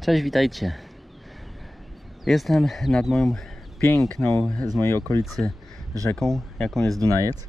Cześć, witajcie. Jestem nad moją piękną z mojej okolicy rzeką, jaką jest Dunajec.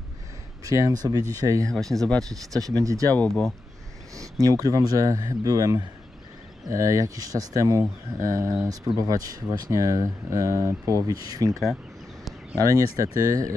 Przyjechałem sobie dzisiaj właśnie zobaczyć, co się będzie działo, bo nie ukrywam, że byłem e, jakiś czas temu e, spróbować właśnie e, połowić świnkę, ale niestety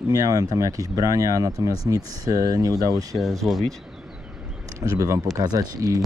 miałem tam jakieś brania, natomiast nic nie udało się złowić, żeby Wam pokazać i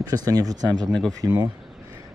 i przez to nie wrzucałem żadnego filmu.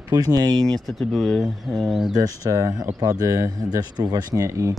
Później niestety były e, deszcze, opady deszczu właśnie i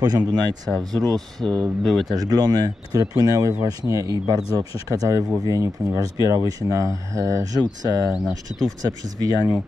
poziom Dunajca wzrósł. E, Były też glony, które płynęły właśnie i bardzo przeszkadzały w łowieniu, ponieważ zbierały się na e, żyłce, na szczytówce przy zwijaniu.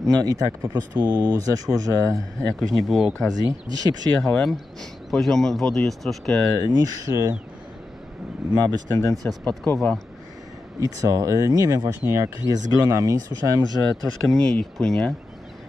No i tak po prostu zeszło, że jakoś nie było okazji. Dzisiaj przyjechałem. Poziom wody jest troszkę niższy. Ma być tendencja spadkowa. I co? Y, Nie wiem właśnie jak jest z glonami. Słyszałem, że troszkę mniej ich płynie.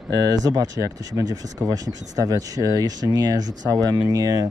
E, Zobaczę jak to się będzie wszystko właśnie przedstawiać. E, Jeszcze nie rzucałem, nie,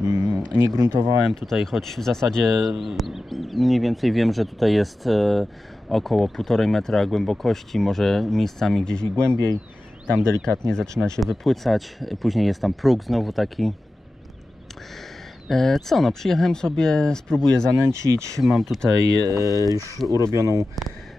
mm, nie gruntowałem tutaj, choć w zasadzie mniej więcej wiem, że tutaj jest e, około 1,5 metra głębokości, może miejscami gdzieś i głębiej. Tam delikatnie zaczyna się wypłycać. Później jest tam próg znowu taki E, Co no, przyjechałem sobie, spróbuję zanęcić. Mam tutaj e, już urobioną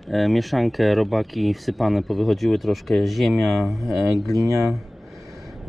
e, mieszankę, robaki wsypane, powychodziły troszkę ziemia, e, glinia,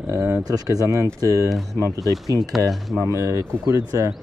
e, troszkę zanęty. Mam tutaj pinkę, mam e, kukurydzę.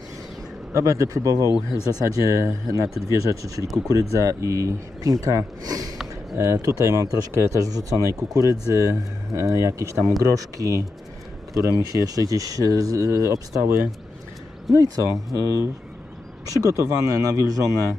No, będę próbował w zasadzie na te dwie rzeczy, czyli kukurydza i pinka. E, Tutaj mam troszkę też wrzuconej kukurydzy, e, jakieś tam groszki, które mi się jeszcze gdzieś e, obstały. No i co? Y, Przygotowane, nawilżone.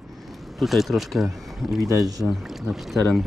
Tutaj troszkę widać, że taki teren e,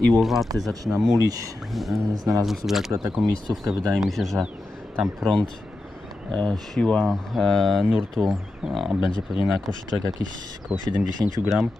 iłowaty zaczyna mulić. E, Znalazłem sobie akurat taką miejscówkę. Wydaje mi się, że tam prąd, siła nurtu no, będzie pewnie na koszyczek jakieś około 70 gram.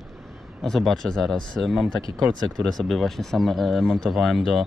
No zobaczę zaraz. Mam takie kolce, które sobie właśnie sam montowałem do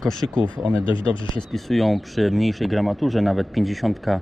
koszyków. One dość dobrze się spisują przy mniejszej gramaturze, nawet 50 e,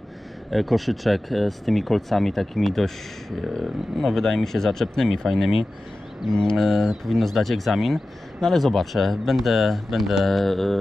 koszyczek e, z tymi kolcami takimi dość, e, no wydaje mi się zaczepnymi, fajnymi. Mm, e, Powinno zdać egzamin, no ale zobaczę. Będę, będę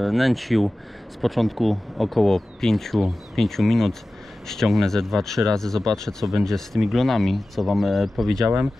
e, nęcił z początku około 5, 5 minut. Ściągnę ze 2-3 razy, zobaczę co będzie z tymi glonami, co Wam e, powiedziałem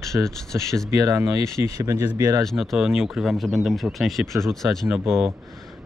czy, czy coś się zbiera. No jeśli się będzie zbierać, no to nie ukrywam, że będę musiał częściej przerzucać, no bo,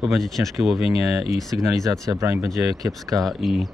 bo będzie ciężkie łowienie i sygnalizacja brań będzie kiepska i,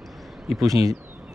i później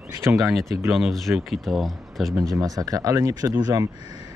ściąganie tych glonów z żyłki to też będzie masakra. Ale nie przedłużam.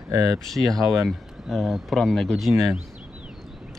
E, przyjechałem e, poranne godziny.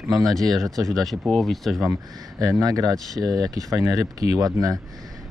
Mam nadzieję, że coś uda się połowić, coś Wam e, nagrać, e, jakieś fajne rybki ładne.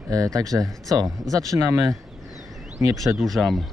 E, także co, zaczynamy. Nie przedłużam.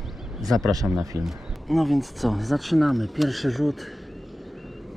Zapraszam na film. No więc co, zaczynamy. Pierwszy rzut.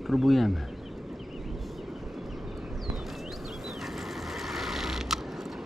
Próbujemy.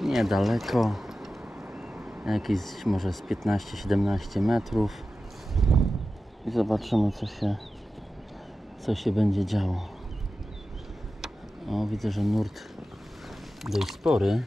Niedaleko. Jakieś może z 15-17 metrów. I zobaczymy co się co się będzie działo. O, widzę, że nurt dość spory.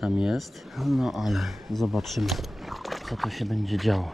Tam jest. No ale zobaczymy co to się będzie działo.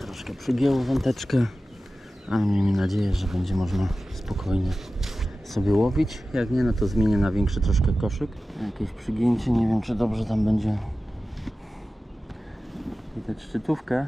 Troszkę przygięło wąteczkę, ale miejmy nadzieję, że będzie można spokojnie sobie łowić. Jak nie, no to zmienię na większy troszkę koszyk. Jakieś przygięcie, nie wiem czy dobrze tam będzie widać szczytówkę.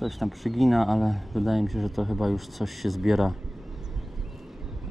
Coś tam przygina, ale wydaje mi się, że to chyba już coś się zbiera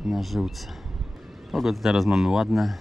na żyłce. Pogody teraz mamy ładne,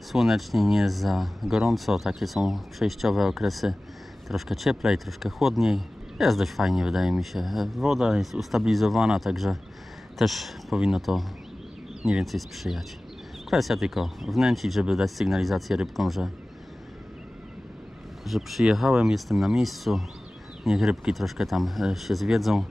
słonecznie, nie za gorąco. Takie są przejściowe okresy. Troszkę cieplej, troszkę chłodniej. Jest dość fajnie, wydaje mi się. Woda jest ustabilizowana, także też powinno to mniej więcej sprzyjać. Kwestia tylko wnęcić, żeby dać sygnalizację rybkom, że, że przyjechałem, jestem na miejscu. Niech rybki troszkę tam e, się zwiedzą.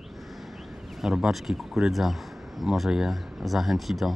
Robaczki, kukurydza może je zachęci do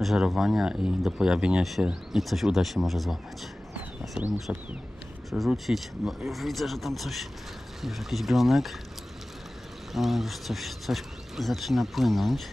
żerowania i do pojawienia się i coś uda się może złapać. Ja sobie muszę przerzucić, bo już widzę, że tam coś, już jakiś glonek, o, już coś, coś zaczyna płynąć.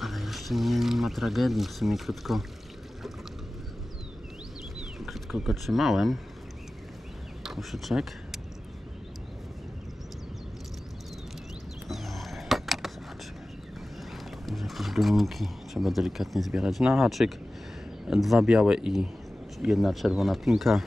Ale jeszcze nie ma tragedii, w sumie krótko krótko go trzymałem. Koszyczek. Zobaczymy. Jakieś gumniki trzeba delikatnie zbierać. Na haczyk dwa białe i jedna czerwona pinka.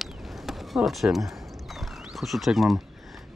Zobaczymy. Koszyczek mam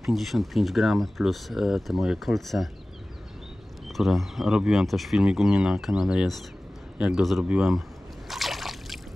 55 gram plus e, te moje kolce które robiłem też filmik u mnie na kanale jest jak go zrobiłem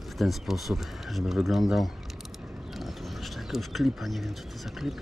w ten sposób, żeby wyglądał. A tu jeszcze jakiegoś klipa, nie wiem co to za klip.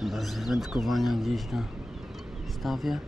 Chyba z wędkowania gdzieś na stawie.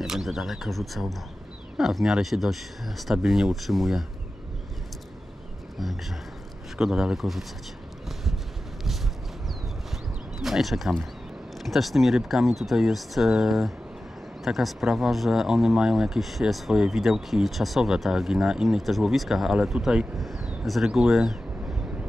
Nie będę daleko rzucał, bo a, w miarę się dość stabilnie utrzymuje. Także szkoda daleko rzucać. No i czekamy. Też z tymi rybkami tutaj jest e, taka sprawa, że one mają jakieś e, swoje widełki czasowe, tak i na innych też łowiskach, ale tutaj z reguły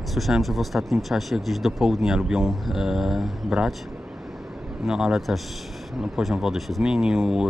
słyszałem, że w ostatnim czasie gdzieś do południa lubią e, brać. No ale też no, poziom wody się zmienił,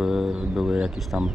były jakieś tam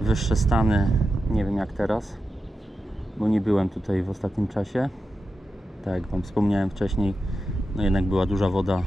wyższe stany, nie wiem jak teraz, bo nie byłem tutaj w ostatnim czasie. Tak jak Wam wspomniałem wcześniej, no jednak była duża woda.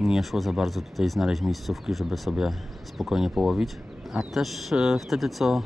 Nie szło za bardzo tutaj znaleźć miejscówki, żeby sobie spokojnie połowić. A też e, wtedy co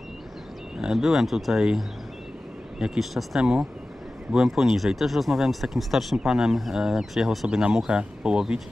e, byłem tutaj jakiś czas temu, byłem poniżej. Też rozmawiałem z takim starszym panem, e, przyjechał sobie na muchę połowić.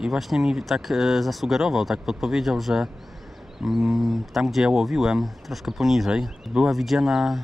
I właśnie mi tak zasugerował, tak podpowiedział, że mm, tam gdzie ja łowiłem, troszkę poniżej, była widziana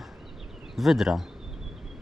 wydra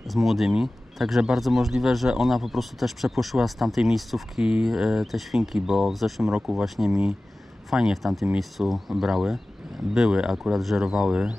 z młodymi. Także bardzo możliwe, że ona po prostu też przepłoszyła z tamtej miejscówki e, te świnki, bo w zeszłym roku właśnie mi fajnie w tamtym miejscu brały. Były, akurat żerowały.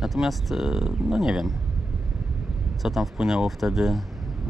Natomiast, e, no nie wiem, co tam wpłynęło wtedy,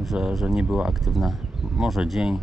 że, że nie była aktywna. Może dzień,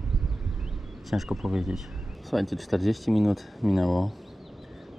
ciężko powiedzieć. Słuchajcie, 40 minut minęło.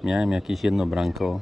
Miałem jakieś jedno branko,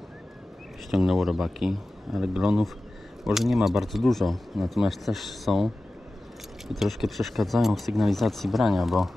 ściągnęło robaki, ale glonów może nie ma bardzo dużo, natomiast też są i troszkę przeszkadzają w sygnalizacji brania, bo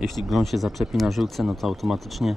jeśli glon się zaczepi na żyłce, no to automatycznie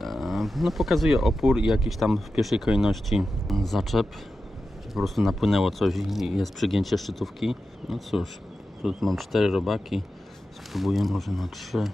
e, no, pokazuje opór i jakiś tam w pierwszej kolejności zaczep. Po prostu napłynęło coś i jest przygięcie szczytówki. No cóż, tu mam cztery robaki. Spróbuję może na trzy.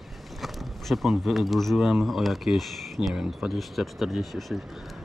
Przepon wydłużyłem o jakieś, nie wiem, 20, 46,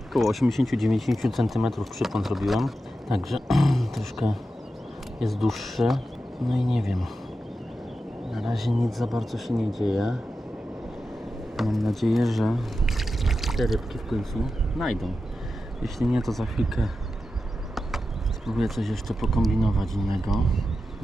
około 80-90 cm przypon zrobiłem. Także troszkę jest dłuższy. No i nie wiem. Na razie nic za bardzo się nie dzieje. Mam nadzieję, że te rybki w końcu najdą. Jeśli nie, to za chwilkę spróbuję coś jeszcze pokombinować innego.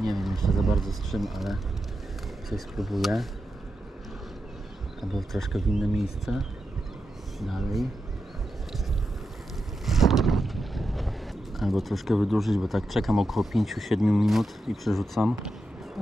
Nie wiem jeszcze za bardzo z czym, ale coś spróbuję. Albo troszkę w inne miejsce. Dalej. Albo troszkę wydłużyć, bo tak czekam około 5-7 minut i przerzucam.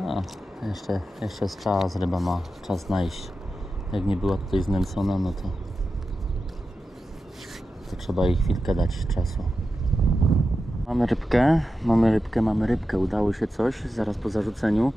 A, jeszcze, jeszcze jest czas, ryba ma czas znaleźć. Jak nie była tutaj znęcona, no to, to trzeba jej chwilkę dać czasu. Mamy rybkę, mamy rybkę, mamy rybkę. Udało się coś zaraz po zarzuceniu.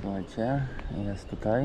Słuchajcie, jest tutaj.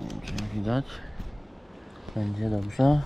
Nie wiem, czy widać. Będzie dobrze.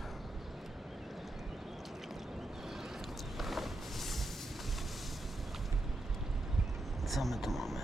Co my tu mamy?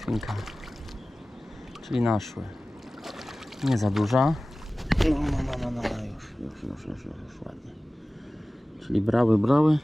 Świnka. Czyli naszły. Nie za duża. No, no, no, no, no, no już, już, już, już, już, już ładnie. Czyli brały, brały.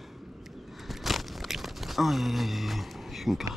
Ojej, świnka.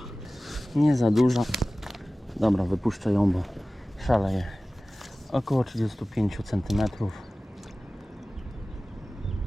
Nie za duża. Dobra, wypuszczę ją, bo szaleje. Około 35 cm.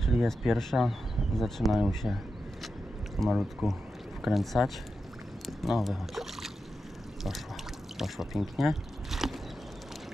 Czyli jest pierwsza. Zaczynają się pomalutku wkręcać. No, wychodź. Poszła. Poszła pięknie.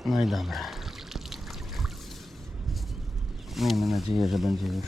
No i dobra. Miejmy nadzieję, że będzie już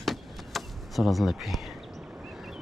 coraz lepiej.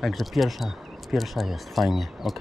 Także pierwsza, pierwsza jest fajnie, ok.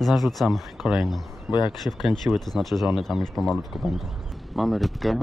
Zarzucam kolejną, bo jak się wkręciły, to znaczy, że one tam już pomalutku będą. Mamy rybkę.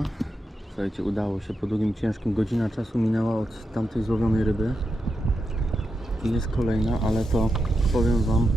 Słuchajcie, udało się po długim, ciężkim. Godzina czasu minęła od tamtej złowionej ryby. Jest kolejna, ale to powiem Wam,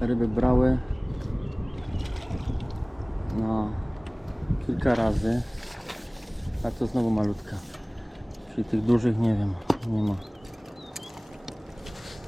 ryby brały no kilka razy, a to znowu malutka. Czyli tych dużych nie wiem, nie ma.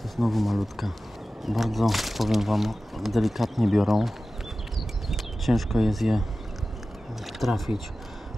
To Znowu malutka. Bardzo, powiem Wam, delikatnie biorą. Ciężko jest je trafić.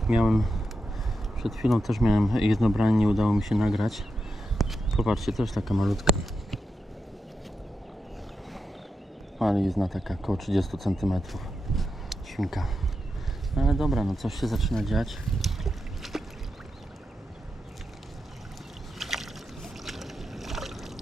Miałem, przed chwilą też miałem jedno branie, nie udało mi się nagrać. Popatrzcie, też taka malutka. Ale jest na taka około 30 cm. Świnka. No ale dobra, no coś się zaczyna dziać.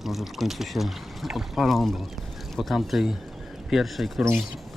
Może w końcu się odpalą, bo po tamtej pierwszej, którą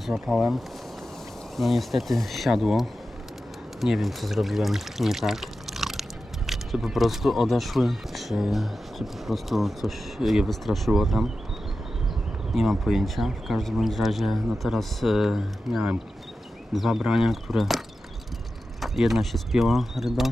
złapałem, no niestety siadło. Nie wiem co zrobiłem nie tak. Czy po prostu odeszły, czy, czy po prostu coś je wystraszyło tam. Nie mam pojęcia. W każdym bądź razie, no teraz e, miałem dwa brania, które jedna się spięła ryba,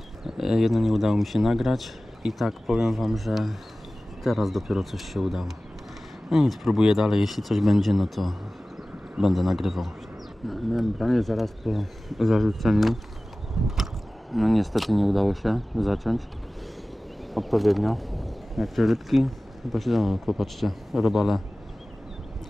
e, jedno nie udało mi się nagrać i tak powiem Wam, że teraz dopiero coś się udało. No nic, próbuję dalej, jeśli coś będzie, no to będę nagrywał. Miałem branie zaraz po zarzuceniu. No niestety nie udało się zacząć odpowiednio. Jak te rybki, chyba się no, popatrzcie, robale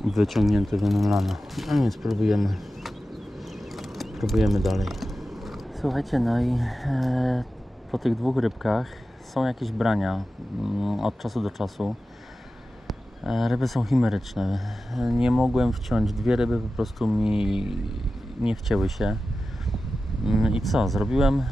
wyciągnięte, wymylane. No nic, próbujemy. Próbujemy dalej. Słuchajcie, no i e, po tych dwóch rybkach są jakieś brania mm, od czasu do czasu. E, ryby są chimeryczne. Nie mogłem wciąć, dwie ryby po prostu mi nie wcięły się. I co? Zrobiłem,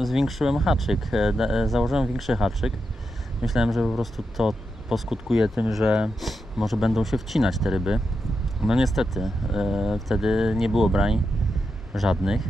e, zwiększyłem haczyk, e, e, założyłem większy haczyk. Myślałem, że po prostu to poskutkuje tym, że może będą się wcinać te ryby. No niestety, wtedy nie było brań żadnych.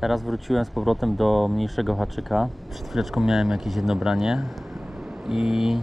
Teraz wróciłem z powrotem do mniejszego haczyka. Przed chwileczką miałem jakieś jedno branie i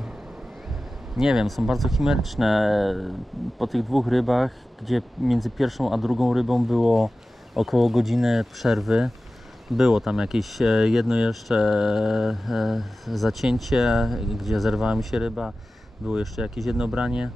nie wiem, są bardzo chimeryczne. Po tych dwóch rybach, gdzie między pierwszą a drugą rybą było około godziny przerwy, było tam jakieś e, jedno jeszcze e, zacięcie, gdzie zerwała mi się ryba, było jeszcze jakieś jedno branie.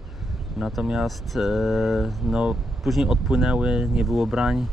Natomiast e, no, później odpłynęły, nie było brań.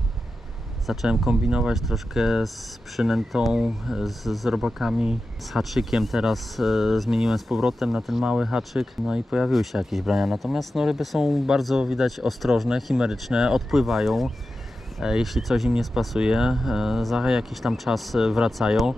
Zacząłem kombinować troszkę z przynętą, z, z robakami, z haczykiem. Teraz zmieniłem z powrotem na ten mały haczyk. No i pojawiły się jakieś brania. Natomiast no, ryby są bardzo widać ostrożne, chimeryczne, odpływają. E, jeśli coś im nie spasuje, e, za jakiś tam czas e, wracają.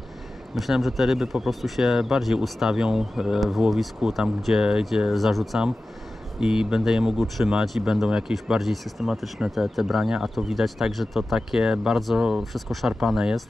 Myślałem, że te ryby po prostu się bardziej ustawią w łowisku, tam gdzie, gdzie zarzucam i będę je mógł trzymać i będą jakieś bardziej systematyczne te, te brania, a to widać tak, że to takie bardzo wszystko szarpane jest.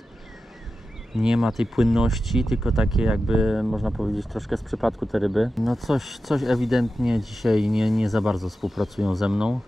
Nie ma tej płynności, tylko takie jakby można powiedzieć troszkę z przypadku te ryby. No coś, coś ewidentnie dzisiaj nie, nie za bardzo współpracują ze mną.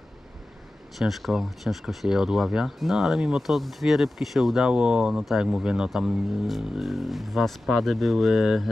Ciężko, ciężko się je odławia. No ale mimo to dwie rybki się udało. No tak jak mówię, no tam yy, dwa spady były,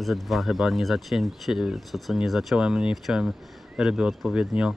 ze dwa chyba nie zacięcie, co, co nie zaciąłem, nie wciąłem ryby odpowiednio.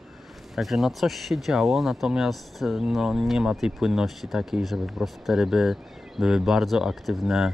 Także no coś się działo, natomiast yy, no, nie ma tej płynności takiej, żeby po prostu te ryby były bardzo aktywne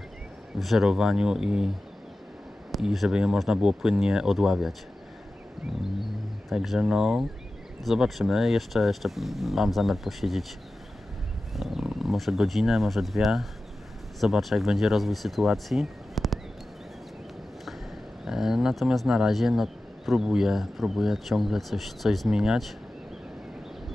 w żerowaniu i, i żeby je można było płynnie odławiać. Mm, Także no zobaczymy. Jeszcze, jeszcze mam zamiar posiedzieć em, może godzinę, może dwie. Zobaczę jak będzie rozwój sytuacji. E, Natomiast na razie no, próbuję, próbuję ciągle coś, coś zmieniać.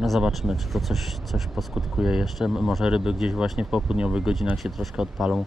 No zobaczymy, czy to coś, coś poskutkuje jeszcze. Może ryby gdzieś właśnie w popołudniowych godzinach się troszkę odpalą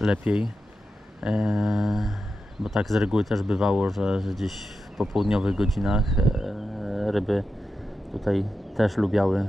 lepiej. E, bo tak z reguły też bywało, że, że gdzieś popołudniowych godzinach e, ryby tutaj też lubiały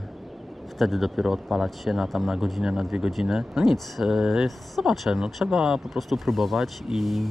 wtedy dopiero odpalać się na tam na godzinę, na dwie godziny. No nic, e, zobaczę, no trzeba po prostu próbować i,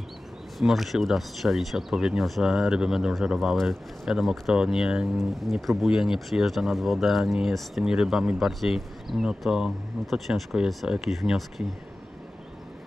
może się uda strzelić odpowiednio, że ryby będą żerowały. Wiadomo, kto nie, nie próbuje, nie przyjeżdża nad wodę, nie jest z tymi rybami bardziej, no to, no to ciężko jest o jakieś wnioski.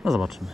No zobaczymy.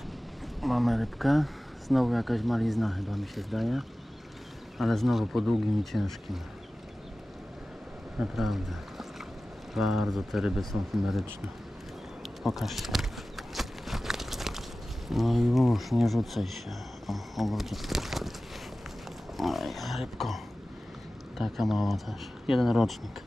Mamy rybkę. Znowu jakaś malizna chyba mi się zdaje. Ale znowu po długim i ciężkim. Naprawdę. Bardzo te ryby są chimeryczne. Pokaż się. No już, nie rzucaj się. O, obróć. Oj, rybko. Taka mała też. Jeden rocznik.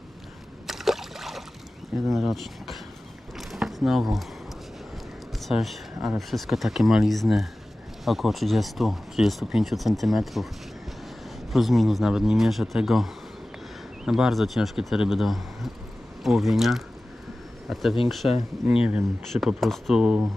Jeden rocznik. Znowu coś, ale wszystko takie malizny. Około 30-35 cm. Plus minus nawet nie mierzę tego. No bardzo ciężkie te ryby do łowienia. A te większe nie wiem, czy po prostu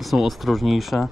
są ostrożniejsze,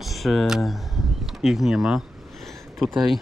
czy ich nie ma. Tutaj,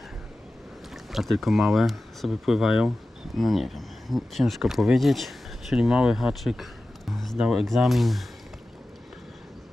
a tylko małe sobie pływają. No nie wiem, ciężko powiedzieć. Czyli mały haczyk zdał egzamin.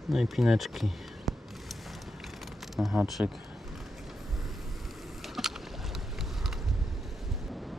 No i pineczki na haczyk.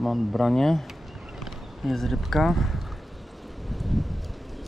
Mam branie. Jest rybka.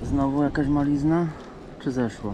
Znowu jakaś malizna? Czy? Zeszła.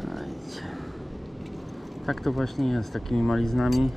Ajcie. Tak to właśnie jest takimi maliznami.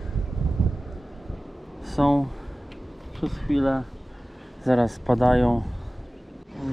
Są przez chwilę, zaraz spadają.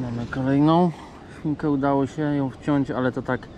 Mamy kolejną. Świnkę udało się ją wciąć, ale to tak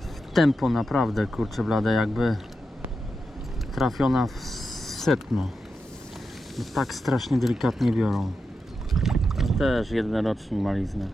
w tempo naprawdę, kurczę blade, jakby trafiona w setno. Bo tak strasznie delikatnie biorą. Też jednorocznik malizny.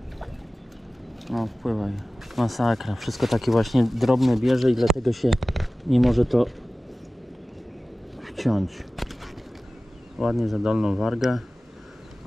No, wpływaj. Masakra. Wszystko takie właśnie drobne bierze i dlatego się nie może to wciąć. Ładnie za dolną wargę,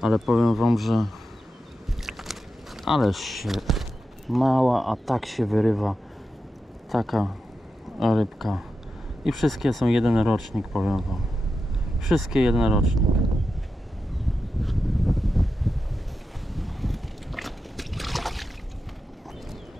ale powiem Wam, że ależ się mała, a tak się wyrywa taka rybka. I wszystkie są jeden rocznik, powiem Wam. Wszystkie jeden rocznik.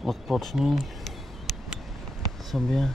Odpocznij sobie.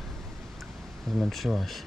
Zmęczyłaś.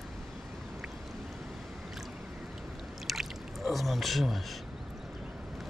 Zmęczyłaś.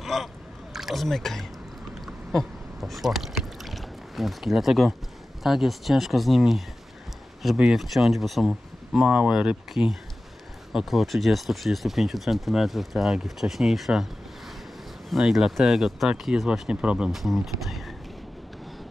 No, zmykaj. O, poszła. Piątki. Dlatego tak jest ciężko z nimi, żeby je wciąć, bo są małe rybki. Około 30-35 cm, tak jak i wcześniejsze. No i dlatego taki jest właśnie problem z nimi tutaj.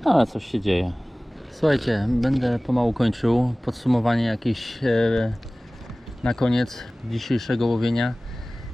Ale coś się dzieje. Słuchajcie, będę pomału kończył. Podsumowanie jakieś e, na koniec dzisiejszego łowienia.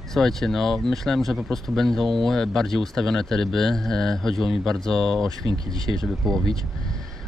Słuchajcie, no myślałem, że po prostu będą e, bardziej ustawione te ryby. E, chodziło mi bardzo o świnki dzisiaj, żeby połowić.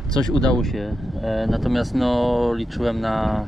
Coś udało się, e, natomiast no liczyłem na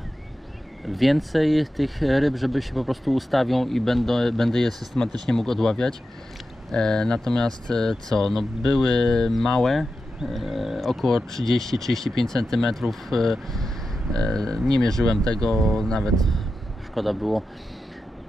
więcej tych ryb, żeby się po prostu ustawią i będę, będę je systematycznie mógł odławiać. E, natomiast e, co, no były małe, e, około 30-35 cm. E, e, nie mierzyłem tego, nawet szkoda było.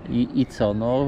I, I co, no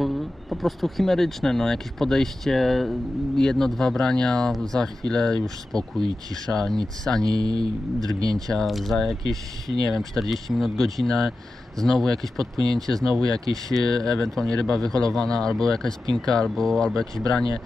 po prostu chimeryczne, no jakieś podejście, jedno, dwa brania, za chwilę już spokój, cisza, nic, ani drgnięcia, za jakieś, nie wiem, 40 minut, godzinę, znowu jakieś podpłynięcie, znowu jakieś e, ewentualnie ryba wyholowana, albo jakaś spinka, albo, albo jakieś branie.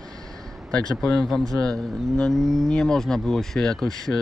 Także powiem Wam, że no nie można było się jakoś e,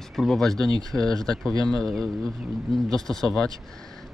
spróbować do nich, e, że tak powiem, dostosować.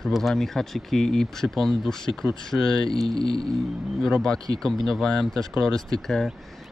Próbowałem i haczyki, i przypon dłuższy, krótszy, i, i, robaki. Kombinowałem też kolorystykę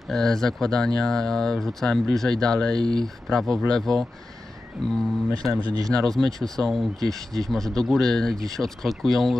e, zakładania, rzucałem bliżej, dalej, w prawo, w lewo. Mm, Myślałem, że gdzieś na rozmyciu są, gdzieś, gdzieś może do góry, gdzieś odskakują e,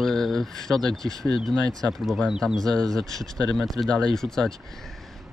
w środek, gdzieś Dunajca. Próbowałem tam ze, ze 3-4 metry dalej rzucać.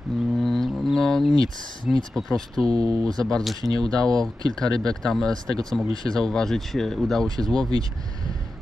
Mm, No nic, nic po prostu za bardzo się nie udało. Kilka rybek tam e, z tego co mogliście zauważyć e, udało się złowić.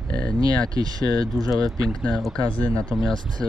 E, Nie jakieś e, duże, piękne okazy, natomiast e,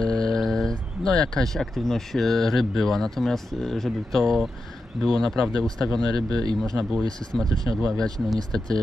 no jakaś aktywność ryb była. Natomiast żeby to było naprawdę ustawione ryby i można było je systematycznie odławiać, no niestety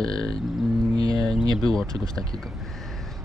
nie, nie było czegoś takiego.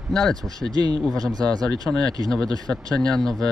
No ale cóż, dzień uważam za zaliczony, jakieś nowe doświadczenia, nowe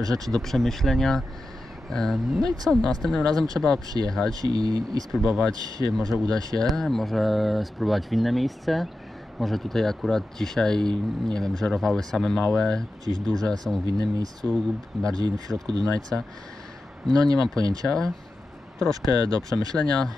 rzeczy do przemyślenia. Em, No i co, następnym razem trzeba przyjechać i, i spróbować, może uda się, może spróbować w inne miejsce. Może tutaj akurat dzisiaj, nie wiem, żerowały same małe, gdzieś duże są w innym miejscu, bardziej w środku Dunajca. No nie mam pojęcia. Troszkę do przemyślenia,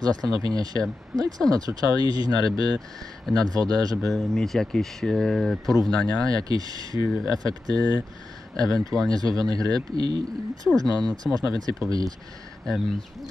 zastanowienia się. No i co, no to trzeba jeździć na ryby, nad wodę, żeby mieć jakieś e, porównania, jakieś e, efekty ewentualnie złowionych ryb i cóż, no, no co można więcej powiedzieć.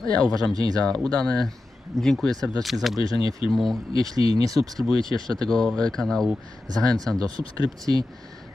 Ja uważam dzień za udany. Dziękuję serdecznie za obejrzenie filmu. Jeśli nie subskrybujecie jeszcze tego e, kanału, zachęcam do subskrypcji.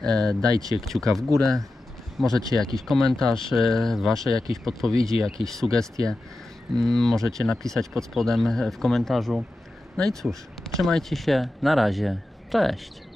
E, Dajcie kciuka w górę. Możecie jakiś komentarz, e, Wasze jakieś podpowiedzi, jakieś sugestie mm, możecie napisać pod spodem w komentarzu. No i cóż, trzymajcie się. Na razie. Cześć.